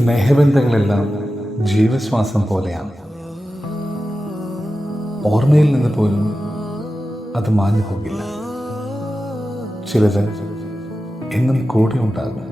സ്നേഹബന്ധങ്ങളെല്ലാം ജീവശ്വാസം പോലെയാണ്. ഓർമ്മയിൽ നിന്ന് പോലും അത് മാഞ്ഞു പോകില്ല. ചിലത് എന്നും കൂടെ ഉണ്ടാകും.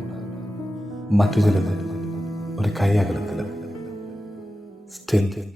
മറ്റു ചിലത് ഒരു കൈയകലത്തിലും. സ്റ്റിൽ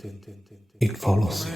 ഇറ്റ് ഫോളോസ്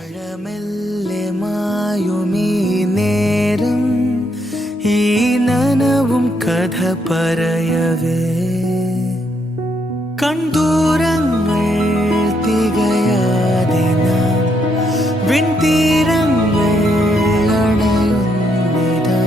നേരം? ഈ നനവും കഥ പറയവേ. കൺദൂരങ്ങൾ തികയാതെ നാം വിൺതീരങ്ങൾ അണയുന്നിതാ.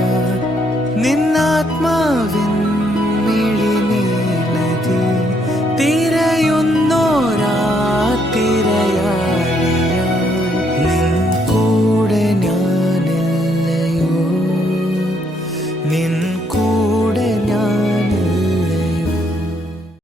നിന്നാത്മാ